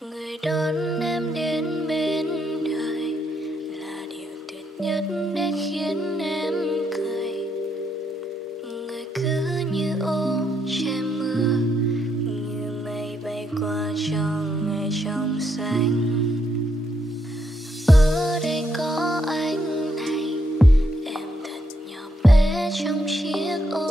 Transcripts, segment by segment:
người đón em đến bên đời là điều tuyệt nhất để khiến em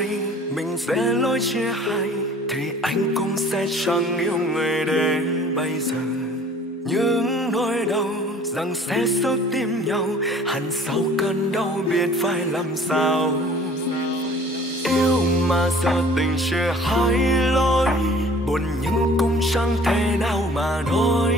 hay, mình sẽ lối chia hai thì anh cũng sẽ chẳng yêu người để bây giờ. Những nỗi đau rằng sẽ sâu tim nhau. Hẳn sau cơn đau biết phải làm sao. Yêu mà giờ tình chưa hai lối. Buồn nhưng cũng chẳng thể nào mà nói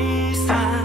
xa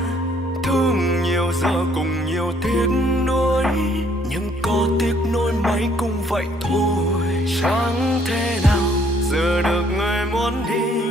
thương nhiều giờ cùng nhiều tiếc nuối có tiếc nỗi mấy cũng vậy thôi. Chẳng thể nào giờ được người muốn đi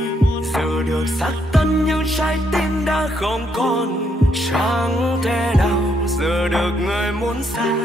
giờ được xác tân nhưng trái tim đã không còn. Chẳng thể nào giờ được người muốn xa,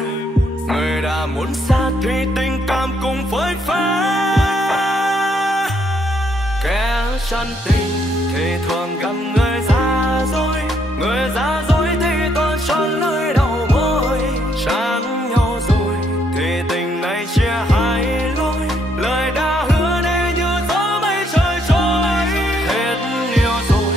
người đã muốn xa thì tình cảm cũng với phá. Kẻ chân tình thì thường gặp người già rồi, người già. dối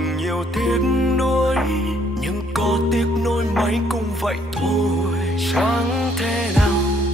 cùng nhiều tiếc nuối, nhưng có tiếc nuối mấy cũng vậy thôi chẳng thể nào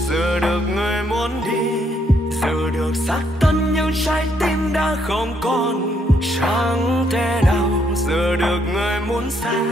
giờ được người muốn đi giờ được xác tân nhưng trái tim đã không còn chẳng thể nào giờ được người muốn xa,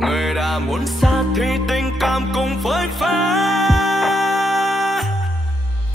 người đã muốn xa thì tình cảm cũng phơi phá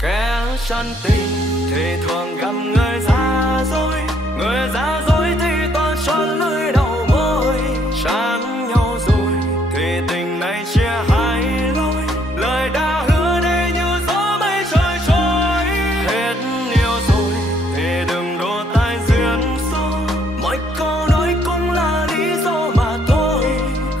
kẻ chân tình thì thường gặp người già rồi người già rồi.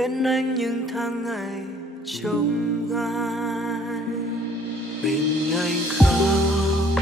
bên anh những tháng ngày trông gai. Mình anh không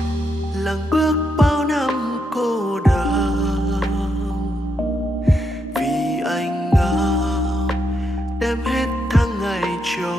lặng bước bao năm cô đơn. Vì anh ngỡ đem hết tháng ngày cho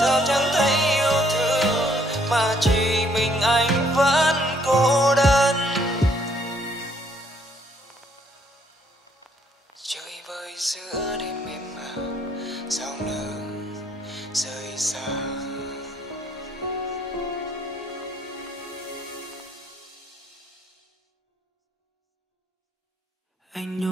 hơn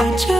chẳng thể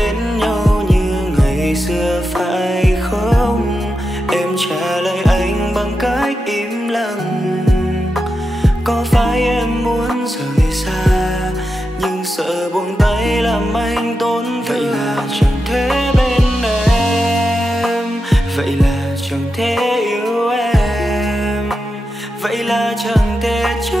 vậy là chẳng thể chứ.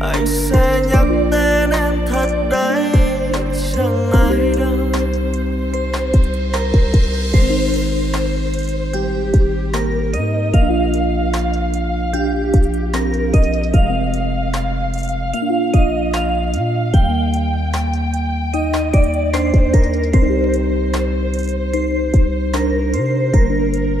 Anh sẽ nhắc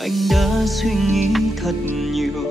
anh đã suy nghĩ thật nhiều.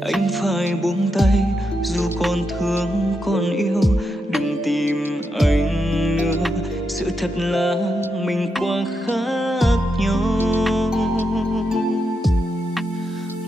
Anh phải buông tay, dù còn thương, còn yêu. Đừng tìm anh nữa. Sự thật là mình quá khác nhau.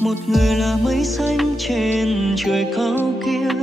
Một người là mây xanh trên trời cao kia.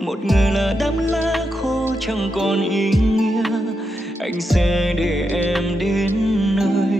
Một người là đám lá khô chẳng còn ý nghĩa. Anh sẽ để em đến nơi.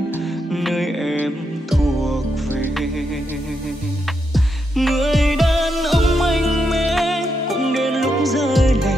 người đàn ông anh mê cũng đến lúc rơi lệ.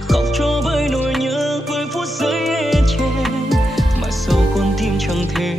Khóc cho với nỗi nhớ với phút giây e ê chê mà sao con tim chẳng thể,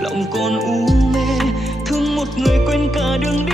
lòng con u mê. Thương một người quên cả đường đi.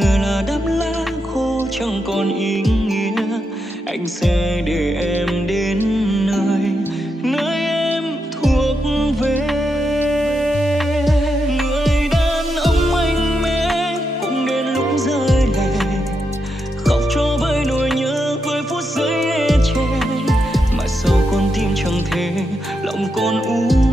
ngờ là đám lá khô chẳng còn ý nghĩa. Anh sẽ để em đến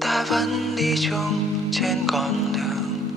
ta vẫn đi chung trên con đường.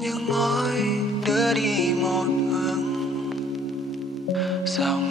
Nhưng mỗi đứa đi một hướng dòng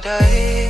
day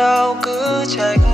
sao cứ trách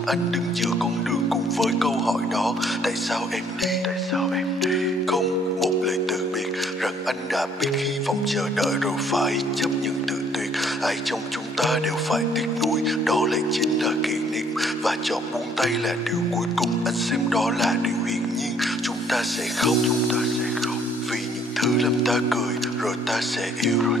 anh đứng giữa con đường cùng với câu hỏi đó. Tại sao em đi? Tại sao em đi? Không một lời từ biệt rằng anh đã biết hy vọng chờ đợi rồi phải chấp nhận tự tuyệt. Ai trong chúng ta đều phải tiếc nuối đó lại chính là kỷ niệm. Và chọn buông tay là điều cuối cùng anh xem đó là điều hiển nhiên. Chúng ta sẽ không chúng ta sẽ không vì những thứ làm ta cười rồi ta sẽ yêu. Rồi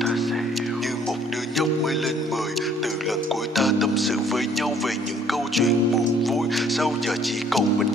ta sẽ yêu. Như một đứa nhóc mới lên mười từ lần cuối ta tâm sự với nhau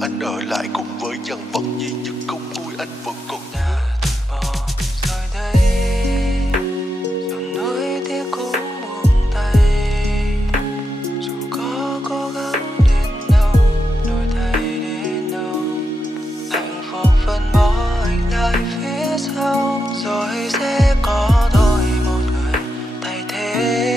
anh ở lại cùng với nhân vật duy nhất không vui anh vẫn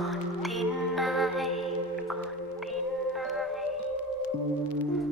còn tin ai còn tin ai?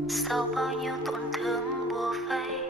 Sau bao nhiêu tổn thương bùa vây,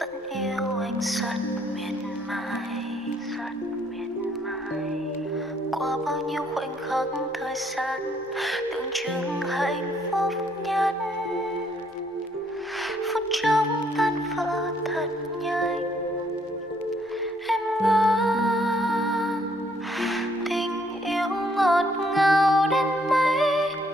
vẫn yêu anh sắt miệt mài, rất miệt mài. Qua bao nhiêu khoảnh khắc thời gian tưởng chừng hạnh phúc nhất. Phút chốc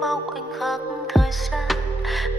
mau khoảnh khắc thời gian,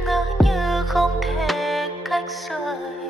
ngỡ như không thể cách rời.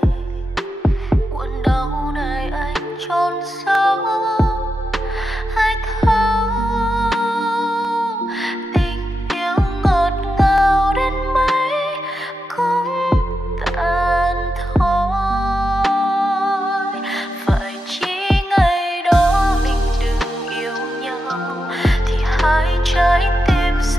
Cuộn đau này anh trôn sâu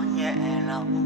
gió nhẹ lòng.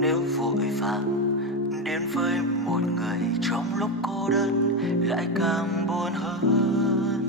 Nếu vội vàng đến với một người trong lúc cô đơn lại càng buồn hơn.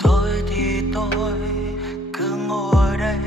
Thôi thì tôi cứ ngồi đây,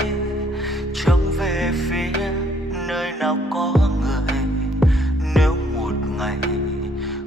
trông về phía nơi nào có người. Nếu một ngày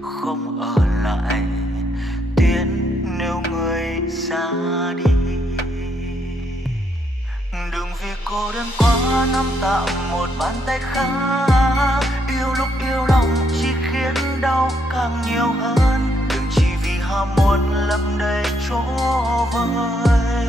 không ở lại tiến nếu người ra đi. Đừng vì cô đơn quá ta nắm tạo một bàn tay khác yêu lúc yêu lòng chỉ khiến đau càng nhiều hơn. Đừng chỉ vì ham muốn lấp đầy chỗ vơi,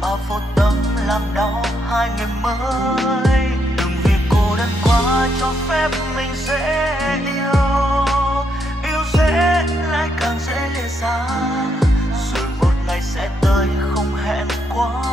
mà vô tâm làm đau hai người mới. Đừng vì cô đơn quá cho phép mình dễ yêu. Yêu dễ lại càng dễ lìa xa. Rồi một ngày sẽ tới không hẹn quá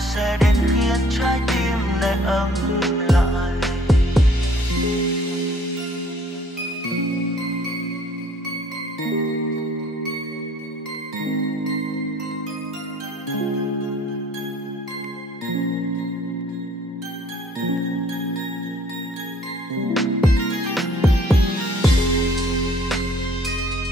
sẽ đến khiến trái tim này ấm.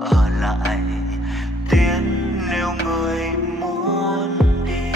Ở lại. Tiến nếu người muốn đi,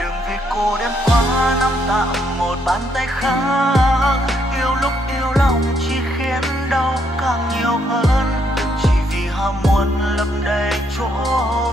đừng vì cô đơn quá nắm tạm một bàn tay khác. Yêu lúc yêu lòng chỉ khiến đau càng nhiều hơn. Chỉ vì ham muốn lấp đầy chỗ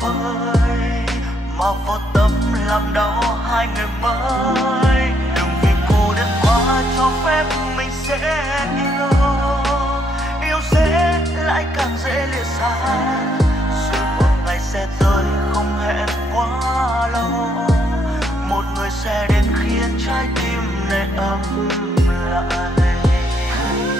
vơi, mà vô tâm làm đau hai người mới. Đừng vì cô đơn quá cho phép mình sẽ yêu yêu mãi càng dễ lìa xa. Rồi một ngày sẽ tới không hẹn quá lâu, một người sẽ đến khiến trái tim này ấm lại.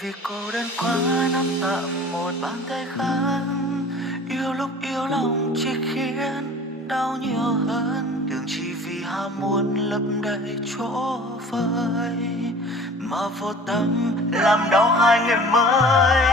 Vì cô đơn quá, nắm tạm một bàn tay khác. Yêu lúc yêu lòng chỉ khiến đau nhiều hơn. Đừng chỉ vì ham muốn lấp đầy chỗ vơi mà vô tâm làm đau hai người mới.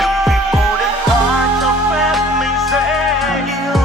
Đừng vì cô đơn quá cho phép mình sẽ yêu.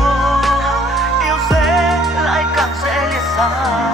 Yêu dễ lại càng dễ lìa xa.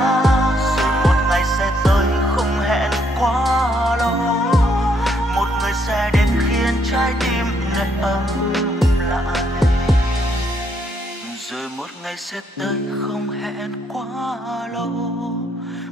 Ngày sẽ tới không hẹn quá lâu.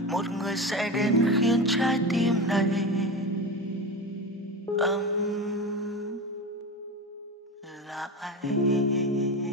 Một người sẽ đến khiến trái tim này ấm lại.